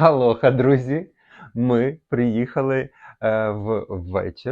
Алоха, друзі! Ми приїхали е, в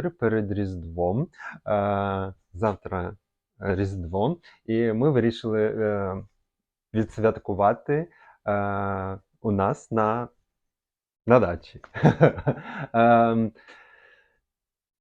перед Різдвом. Е, завтра Різдво, і ми вирішили е, відсвяткувати у нас на, на дачі. Ем,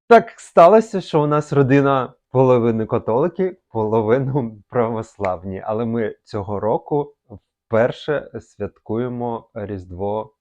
так сталося, що у нас родина половини католики, половину православні, але ми цього року вперше святкуємо Різдво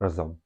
разом.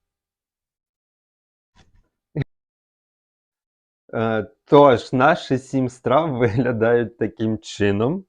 Е, Тож, наші сім страв виглядають таким чином.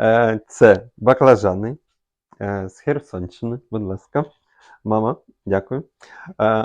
Е, Це баклажани е, з Херсонщини, будь ласка. Мама, дякую.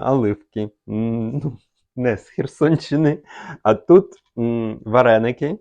Оливки. Ну, Не з Херсонщини. А тут вареники.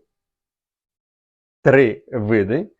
Три види.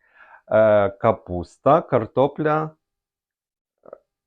Капуста, картопля,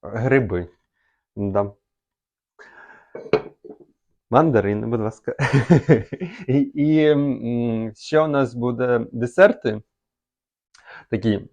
гриби. Да. Мандарини, будь ласка. І, ще у нас буде десерти. Такі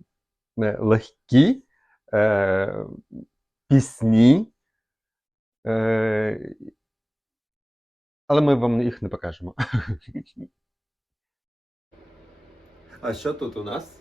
е, легкі, е, пісні. Е, але ми вам їх не покажемо. А що тут у нас?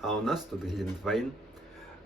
А у нас тут Глінтвейн.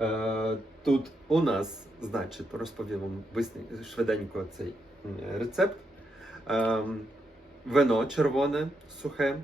Е, тут у нас, значить, розповім вам швиденько цей рецепт. Ем, вино червоне, сухе,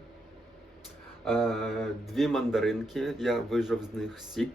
е, дві мандаринки, я вижав з них сік.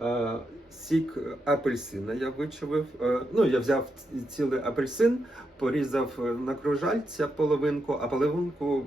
Е, сік апельсина я вичавив. Е, ну, я взяв цілий апельсин, порізав е, на кружальця половинку, а половинку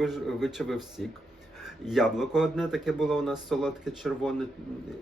е, вичавив сік. Яблуко одне таке було у нас солодке червоне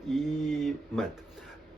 і мед.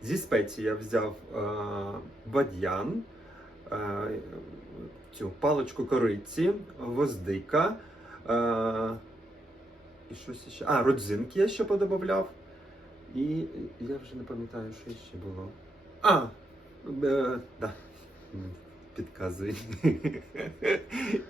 Зі спецій я взяв е, бадьян, е, цю паличку кориці, гвоздика. Е, і щось ще. А, родзинки я ще подобавляв. І я вже не пам'ятаю, що ще було. А, е, да. М,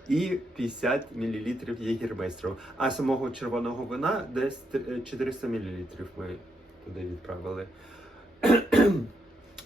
І 50 мл єгермейстру. А самого червоного вина десь 400 мл ми туди відправили.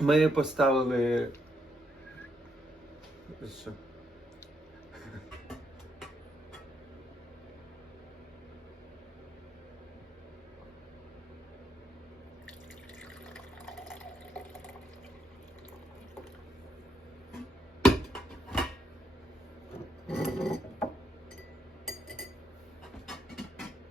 Ми поставили. Що?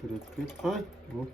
Перекрити. Ай, от.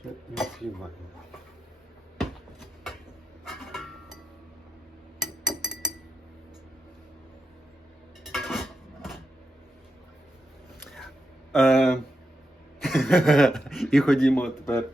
Ще розливаємо. Е, І ходімо тепер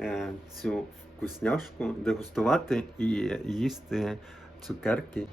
е, цю вкусняшку дегустувати і їсти цукерки.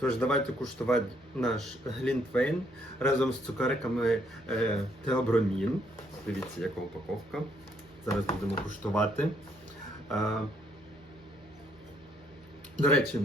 Тож давайте куштувати наш глінтвейн разом з цукерками е, Теобромін. Дивіться, яка упаковка. Зараз будемо куштувати. Е, до речі,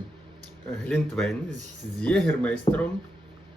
глінтвейн з єгермейстером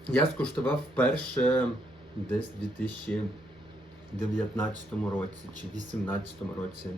я скуштував вперше десь у 2019 році чи 2018 році,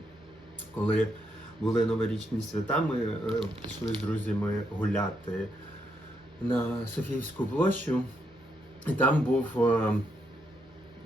коли були новорічні свята, ми е, пішли з друзями гуляти на Софіївську площу, і там був е,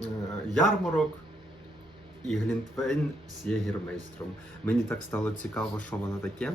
е, ярмарок і Глінтвейн з єгермейстром. Мені так стало цікаво, що воно таке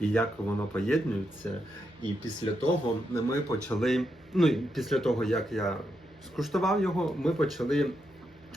і як воно поєднується. І після того ми почали. Ну після того, як я скуштував його, ми почали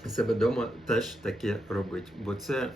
себе вдома теж таке робити, бо це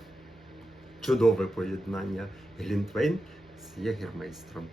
чудове поєднання Глінтвейн з єгермейстром.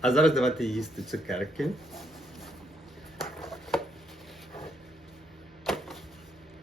А зараз давайте їсти цукерки.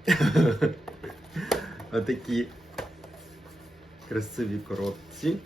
Отакі красиві коробці.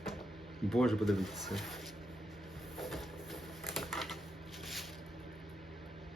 Боже, подивіться.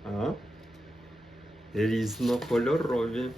А? Різнокольорові.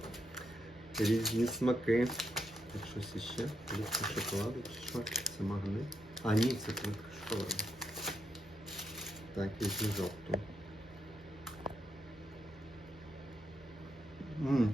Різні смаки. Тут щось іще. Плитка чи що? Це магнит. А, ні, це плитка шоколаду. Так, візьму жовту. Мм.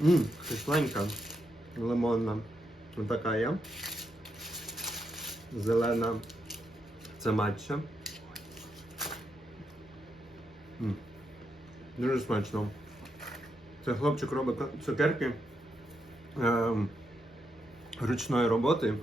Мм, кисленька, лимонна. Ось така є. Зелена. Це матча. М. Дуже смачно. Це хлопчик робить цукерки ем, ручної роботи.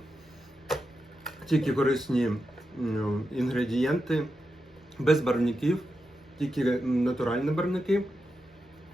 Тільки корисні інгредієнти, без барвників, тільки натуральні барвники.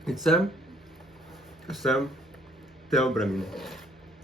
І це все теобрамін.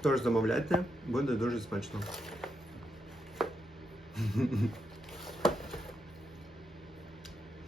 Тож замовляйте, буде дуже смачно.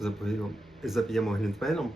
Зап'ємо глінтвейном.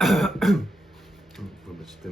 Вибачте,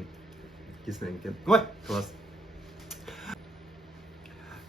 кисненьке. Ой, клас.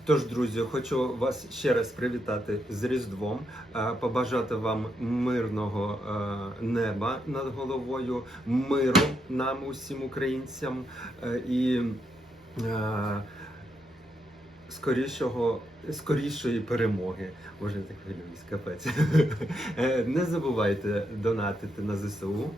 Тож, друзі, хочу вас ще раз привітати з Різдвом, е, побажати вам мирного е, неба над головою, миру нам, усім українцям е, і скорішого, скорішої перемоги. Боже, я так хвилююсь, капець. Не забувайте донатити на ЗСУ,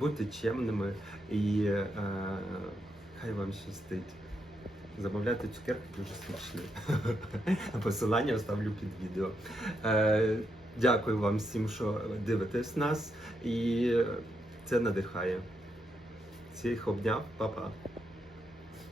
будьте чемними і хай вам щастить. Замовляти цукерки дуже смачні. Посилання оставлю під відео. Е, дякую вам всім, що дивитесь нас, і це надихає. Всіх обняв, па-па.